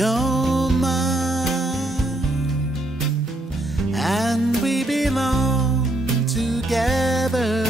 You're mine, and we belong together.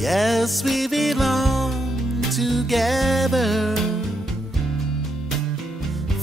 Yes, we belong together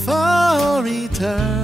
for eternity.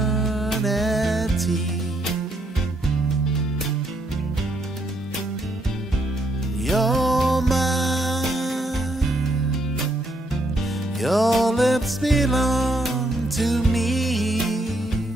Your lips belong to me.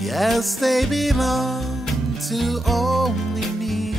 Yes, they belong to only me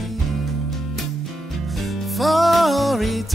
for eternity.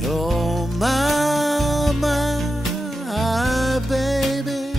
You're my, my baby,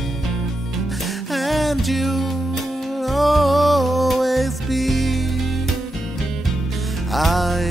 and you'll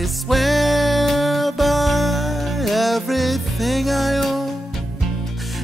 I swear by everything I own,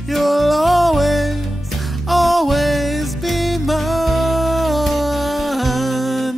you'll always, always be mine.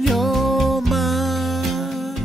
You're mine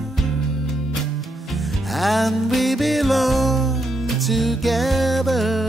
and we belong together.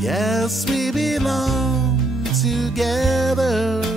Yes, we belong together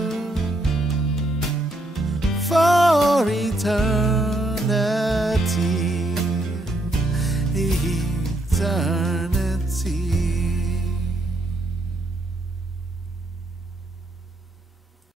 for eternity.